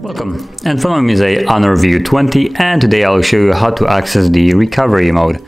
Welcome, and following is a Honor View 20 and today I'll show you how to access the recovery mode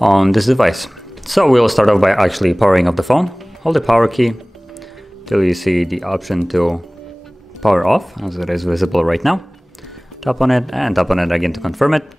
on this device. So we'll start off by actually powering up the phone. Hold the power key till you see the option to power off as it is visible right now. Tap on it and tap on it again to confirm it.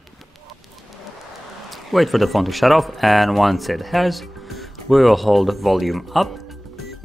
Wait for the phone to shut off and once it has, we will hold volume up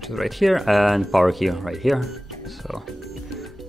to right here and power key right here. So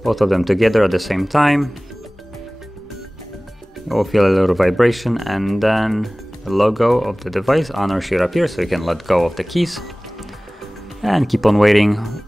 both of them together at the same time. You will feel a little vibration and then the logo of the device on Honor should appear so you can let go of the keys and keep on waiting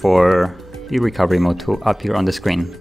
for the recovery mode to appear on the screen.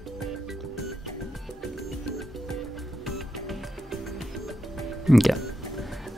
Okay,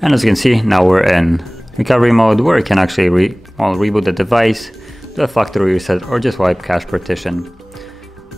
and as you can see now we're in recovery mode where you can actually re well, reboot the device, do a factory reset or just wipe cache partition.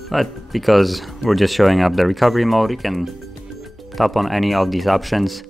But because we're just showing up the recovery mode, you can tap on any of these options.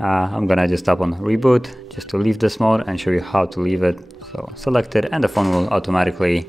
Uh, I'm gonna just tap on reboot just to leave this mode and show you how to leave it. So select it and the phone will automatically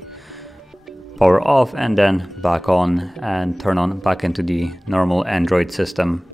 power off and then back on and turn on back into the normal Android system.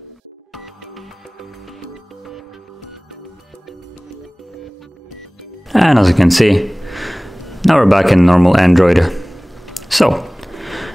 And as you can see, now we're back in normal Android. So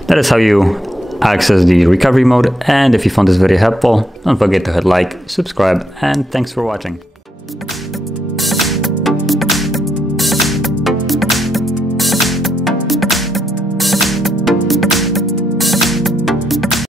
that is how you access the recovery mode and if you found this video helpful, don't forget to hit like, subscribe and thanks for watching.